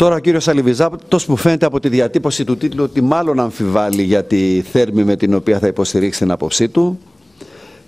Τώρα ο κύριος Αλιβιζάτος που φαίνεται από τη διατύπωση του τίτλου ότι μάλλον αμφιβάλλει για τη θέρμη με την οποία θα υποστηρίξει την άποψή του,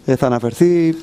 ε, θα αναφερθεί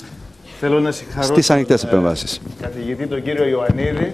Θέλω να συγχαρώ στις ανοιχτές τον, επεμβάσεις. ε, καθηγητή τον κύριο Ιωαννίδη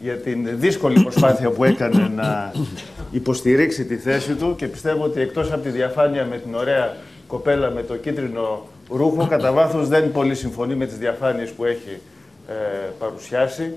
για την δύσκολη προσπάθεια που έκανε να υποστηρίξει τη θέση του και πιστεύω ότι εκτός από τη διαφάνεια με την ωραία κοπέλα με το κίτρινο ρούχο, κατά βάθος δεν πολύ συμφωνεί με τις διαφάνειες που έχει ε, παρουσιάσει.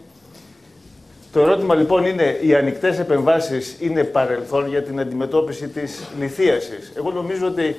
Το ερώτημα λοιπόν είναι, οι ανοιχτές επεμβάσεις είναι παρελθόν για την αντιμετώπιση της λιθίαση. Εγώ νομίζω ότι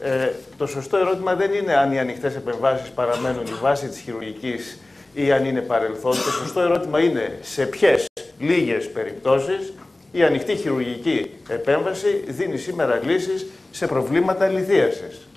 ε, το σωστό ερώτημα δεν είναι αν οι ανοιχτές επεμβάσεις παραμένουν η βάση της χειρουργικής ή αν είναι παρελθόν. Το σωστό ερώτημα είναι σε ποιες λίγες περιπτώσεις η ανοιχτή χειρουργική επέμβαση δίνει σήμερα λύσεις σε προβλήματα λιθίασης.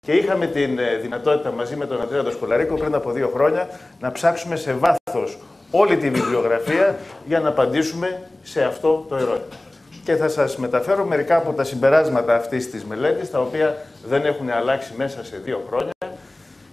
Και είχαμε την ε, δυνατότητα μαζί με τον Αντρέα Δοσκολαρίκο πριν από δύο χρόνια να ψάξουμε σε βάθος όλη τη βιβλιογραφία για να απαντήσουμε σε αυτό το ερώτημα. Και θα σας μεταφέρω μερικά από τα συμπεράσματα αυτής της μελέτης, τα οποία δεν έχουν αλλάξει μέσα σε δύο χρόνια.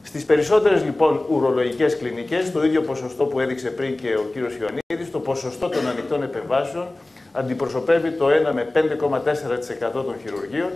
Στις περισσότερες λοιπόν ουρολογικές κλινικές, το ίδιο ποσοστό που έδειξε πριν και ο κύριος Ιωαννίδης, το ποσοστό των ανοιχτών επεμβάσεων αντιπροσωπεύει το 1 με 5,4% των χειρουργείων.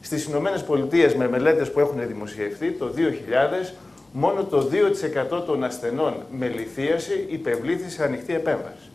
Στις Ηνωμένες Πολιτείες με μελέτες που έχουν δημοσιευθεί το 2000, μόνο το 2% των ασθενών με λυθίαση υπευλήθη σε ανοιχτή επέμβαση.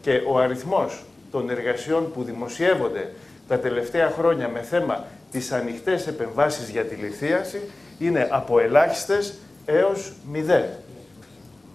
Και ο αριθμός των εργασιών που δημοσιεύονται τα τελευταία χρόνια με θέμα τις ανοιχτές επεμβάσεις για τη λυθίαση είναι από ελάχιστες έως μηδέν.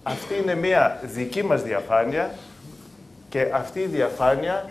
Αυτή είναι μια δική μας διαφάνεια και αυτή η διαφάνεια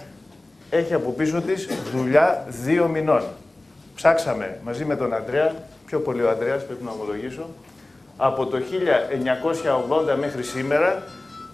έχει από πίσω της δουλειά δύο μηνών. Ψάξαμε μαζί με τον Αντρέα, πιο πολύ ο Αντρέας πρέπει να ομολογήσω, από το 1980 μέχρι σήμερα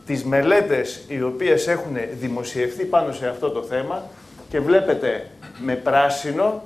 τις μελέτες οι οποίες έχουν δημοσιευθεί πάνω σε αυτό το θέμα και βλέπετε με πράσινο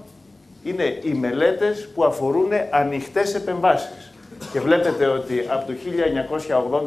είναι οι μελέτες που αφορούν ανοιχτές επεμβάσεις. Και βλέπετε ότι από το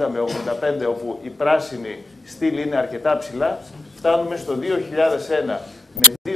1980 με 85 όπου η πράσινη στήλη είναι αρκετά ψηλά, φτάνουμε στο 2001 με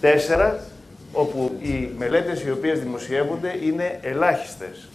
2004 όπου οι μελέτες οι οποίες δημοσιεύονται είναι ελάχιστες.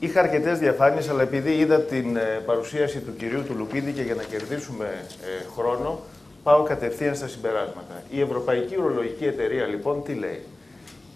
Είχα αρκετές διαφάνειες, αλλά επειδή είδα την ε, παρουσίαση του κυρίου του Λουπίδη και για να κερδίσουμε ε, χρόνο, πάω κατευθείαν στα συμπεράσματα. Η Ευρωπαϊκή Ουρολογική Εταιρεία, λοιπόν, τι λέει;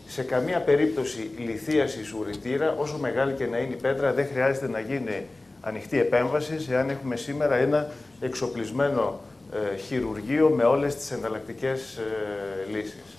Σε καμία περίπτωση λιθίαση ουρητήρα, όσο μεγάλη και να είναι η πέτρα, δεν χρειάζεται να γίνει ανοιχτή επέμβαση, εάν έχουμε σήμερα ένα εξοπλισμένο ε, χειρουργείο με όλες τις εναλλακτικές ε, λύσεις.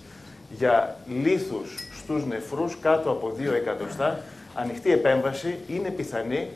Για λίθους στους νεφρούς κάτω από 2 εκατοστά, ανοιχτή επέμβαση είναι πιθανή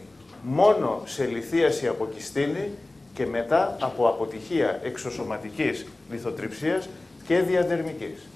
μόνο σε λιθίαση από κυστίνη και μετά από αποτυχία εξωσωματικής λιθοτριψίας και διαδερμικής.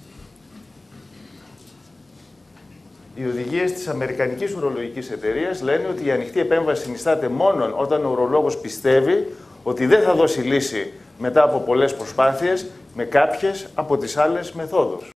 Οι οδηγίες της Αμερικανικής Ουρολογικής Εταιρείας λένε ότι η ανοιχτή επέμβαση συνιστάται μόνο όταν ο ουρολόγος πιστεύει ότι δεν θα δώσει λύση μετά από πολλές προσπάθειες με κάποιες από τις άλλες μεθόδους.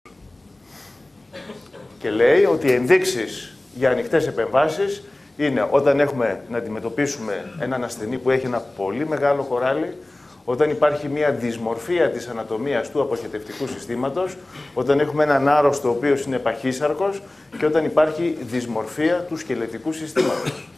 Και λέει ότι οι ενδείξεις για ανοιχτές επεμβάσεις είναι όταν έχουμε να αντιμετωπίσουμε έναν ασθενή που έχει ένα πολύ μεγάλο κοράλι, όταν υπάρχει μια δυσμορφία της ανατομίας του αποχετευτικού συστήματος, όταν έχουμε έναν άρρωστο ο οποίος είναι παχύσαρκος και όταν υπάρχει δυσμορφία του σκελετικού συστήματος.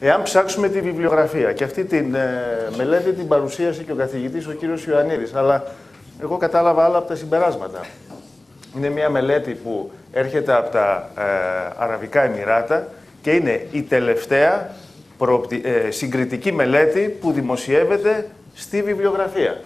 Εάν ψάξουμε τη βιβλιογραφία, και αυτή τη ε, μελέτη την παρουσίασε και ο καθηγητής ο κύριος Ιωαννίδης, αλλά εγώ κατάλαβα άλλα από τα συμπεράσματα. Είναι μια μελέτη που έρχεται από τα ε, Αραβικά Εμμυράτα και είναι η τελευταία ε, συγκριτική μελέτη που δημοσιεύεται στη βιβλιογραφία.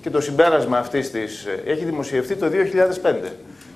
Και το συμπέρασμα αυτής της ε, έχει δημοσιευτεί το 2005.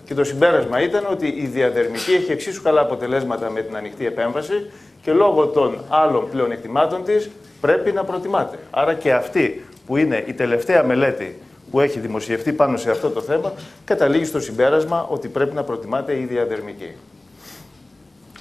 Και το συμπέρασμα ήταν ότι η διαδερμική έχει εξίσου καλά αποτελέσματα με την ανοιχτή επέμβαση και λόγω των άλλων πλεονεκτημάτων της πρέπει να προτιμάται. Άρα και αυτή που είναι η τελευταία μελέτη που έχει δημοσιευτεί πάνω σε αυτό το θέμα, καταλήγει στο συμπέρασμα ότι πρέπει να προτιμάται η διαδερμική.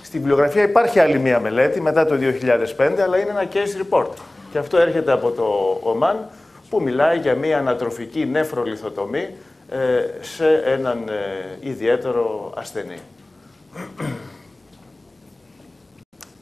Στη βιβλιογραφία υπάρχει άλλη μία μελέτη μετά το 2005, αλλά είναι ένα case report. Και αυτό έρχεται από το ΟΜΑΝ, που μιλάει για μία ανατροφική νεφρολιθοτομή ε, σε έναν ε, ιδιαίτερο ασθενή.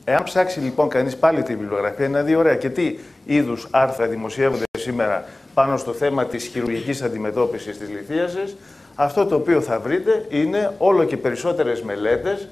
Εάν ψάξει λοιπόν κανείς πάλι τη βιβλιογραφία, είναι δύο ωραία. Και τι είδους άρθρα δημοσιεύονται σήμερα πάνω στο θέμα της χειρουργικής αντιμετώπισης της λιθίασης, αυτό το οποίο θα βρείτε είναι όλο και περισσότερες μελέτες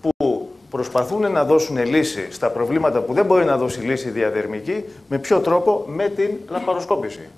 που προσπαθούν να δώσουν λύση στα προβλήματα που δεν μπορεί να δώσει λύση διαδερμική, με ποιο τρόπο, με την λαπαροσκόπηση.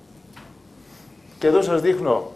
Και εδώ σας δείχνω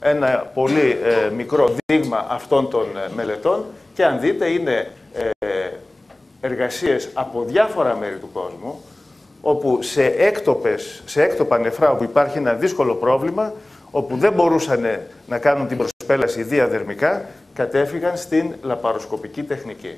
ένα πολύ ε, μικρό δείγμα αυτών των ε, μελετών και αν δείτε είναι ε, εργασίες από διάφορα μέρη του κόσμου όπου σε, έκτοπες, σε έκτοπα νεφρά όπου υπάρχει ένα δύσκολο πρόβλημα όπου δεν μπορούσαν να κάνουν την προσπέλαση διαδερμικά κατέφυγαν στην λαπαροσκοπική τεχνική.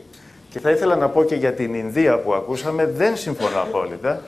Και θα ήθελα να πω και για την Ινδία που ακούσαμε, δεν συμφωνώ απόλυτα.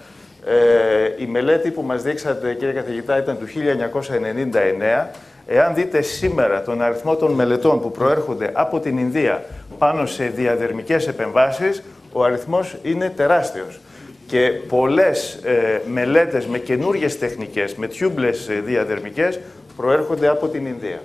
Ε, η μελέτη που μας δείξατε, κύριε καθηγητά, ήταν του 1999. Εάν δείτε σήμερα τον αριθμό των μελετών που προέρχονται από την Ινδία πάνω σε διαδερμικές επεμβάσεις, ο αριθμός είναι τεράστιος. Και πολλές ε, μελέτες με καινούργιες τεχνικές, με tubeless ε, διαδερμικές, προέρχονται από την Ινδία.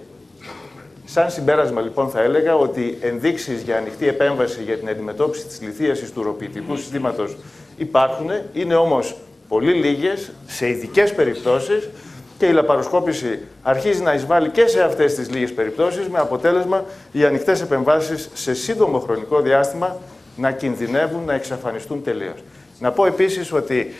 Σαν συμπέρασμα, λοιπόν, θα έλεγα ότι ενδείξεις για ανοιχτή επέμβαση για την αντιμετώπιση της λιθίασης του ροπητικού συστήματος υπάρχουν, είναι όμως πολύ λίγες, σε ειδικές περιπτώσεις και η λαπαροσκόπηση αρχίζει να εισβάλλει και σε αυτές τις λίγες περιπτώσεις με αποτέλεσμα οι ανοιχτές επεμβάσεις σε σύντομο χρονικό διάστημα να κινδυνεύουν να εξαφανιστούν τελείως. Να πω επίσης ότι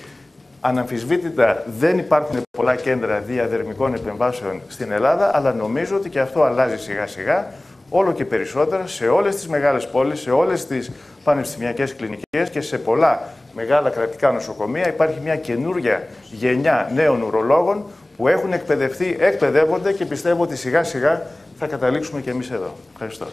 Αναμφισβήτητα δεν υπάρχουν πολλά κέντρα διαδερμικών επεμβάσεων στην Ελλάδα, αλλά νομίζω ότι και αυτό αλλάζει σιγά σιγά όλο και περισσότερα σε όλες τις μεγάλες πόλεις, σε όλες τις πανεπιστημιακές κλινικές και σε πολλά μεγάλα κρατικά νοσοκομεία υπάρχει μια καινούργια γενιά νέων ουρολόγων που έχουν εκπαιδευτεί, εκπαιδεύονται και πιστεύω ότι σιγά σιγά θα καταλήξουμε και εμείς εδώ. Ευχαριστώ.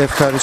Ευχαριστώ.